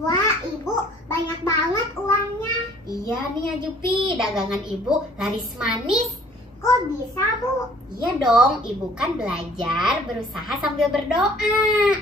Wah, Ibu banyak banget uangnya. Iya nih Ajupi, dagangan Ibu laris manis. Kok bisa, Bu? Iya dong, Ibu kan belajar, berusaha sambil berdoa.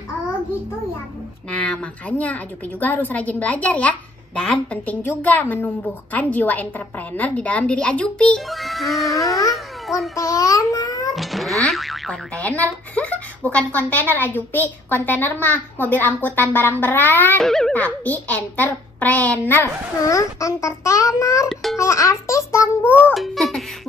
Oh, gitu ya, Bu. Nah, makanya Ajupi juga harus rajin belajar ya. Dan penting juga menumbuhkan jiwa entrepreneur di dalam diri Ajupi. Hah? Kontainer? Hah? Kontainer? Bukan kontainer Ajupi, kontainer mah mobil angkutan barang berat. Tapi entrepreneur. Hah? Entertainer? Kayak artis dong, Bu.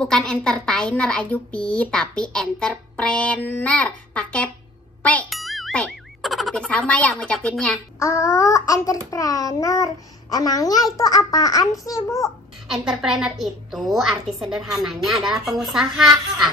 Bukan entertainer Ajupi, tapi entrepreneur. Pakai P. P. Hampir sama ya ngucapinnya. Oh, entrepreneur. Emangnya itu apaan sih, Bu? Entrepreneur itu arti sederhananya adalah pengusaha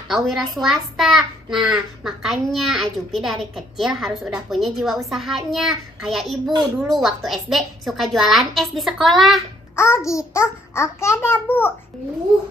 atau wira swasta. Nah, makanya Ajupi dari kecil harus udah punya jiwa usahanya. Kayak ibu dulu waktu SD suka jualan es di sekolah. Oh, gitu. Oke deh, Bu. Uh,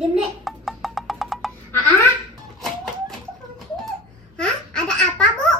diam deh. Aa, Hah? Ada apa, Bu?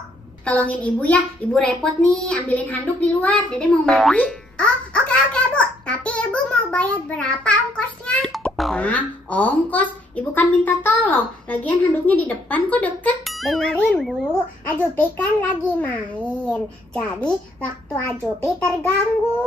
tolongin ibu ya. Ibu repot nih, ambilin handuk di luar. Dede mau mandi. Oh, oke oke, Bu. Tapi Ibu mau bayar berapa ongkosnya? Hah, ongkos. Ibu kan minta tolong. Lagian handuknya di depan kok deket. Dengerin Bu, Ajupi kan lagi main. Jadi waktu Ajupi terganggu.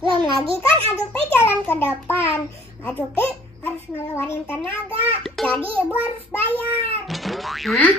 Belum lagi kan Ajupi jalan ke depan. Ajupi harus ngeluarin tenaga. Jadi ibu harus bayar. Hah?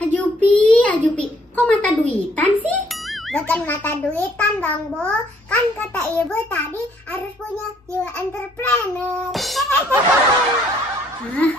Ajupi, Ajupi, kok mata duitan sih? Bukan mata duitan dong Bu. Kan kata ibu tadi harus punya jiwa entrepreneur. Hah?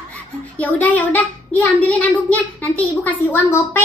Udah, ya udah. Dia ambilin anduknya. Nanti ibu kasih uang gope.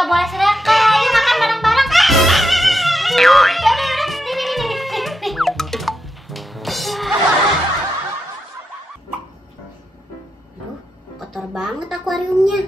Nggak boleh serakah. Ayo makan bareng-bareng. Aduh, kotor banget akuariumnya.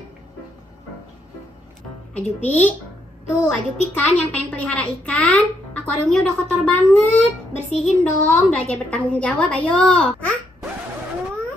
Ajupi, tuh Ajupi kan yang pengen pelihara ikan. Akuariumnya udah kotor banget. Bersihin dong, belajar bertanggung jawab, ayo. Hmm,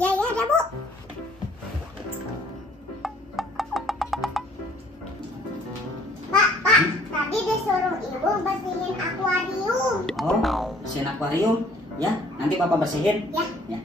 Ya, ya, ada, Bu. Bersihin akuarium. Oh, bersihin akuarium. Ya, nanti Bapak bersihin. Ya. Ya.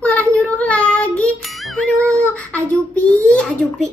Malah nyuruh lagi. Aduh, Ajupi, Ajupi.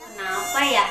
Kenapa ya?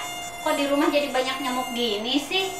Kok di rumah jadi banyak nyamuk gini sih?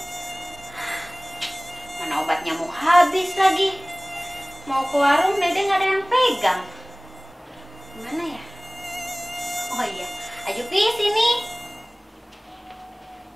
Mana obat nyamuk habis lagi? Mau ke warung, Dede nggak ada yang pegang. Mana ya? Oh iya, Ajupi sini.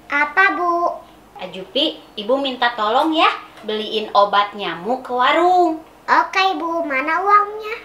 Apa, Bu? Ajupi, ibu minta tolong ya beliin obat nyamuk ke warung. Oke, Bu. Mana uangnya?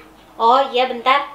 Oh iya bentar.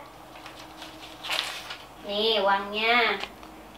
Nih uangnya.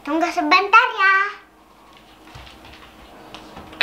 Tunggu sebentar ya.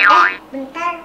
Eh, bentar.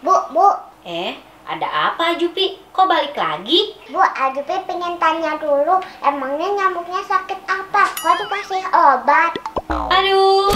Bu, Bu. Eh, ada apa Jupi? Kok balik lagi? Bu, Ajupi pengen tanya dulu, emangnya nyamuknya sakit apa? Kok dikasih obat? Aduh,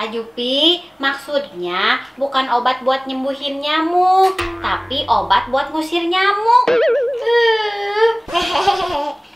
Ajupi, maksudnya bukan obat buat nyembuhin nyamuk, tapi obat buat ngusir nyamuk.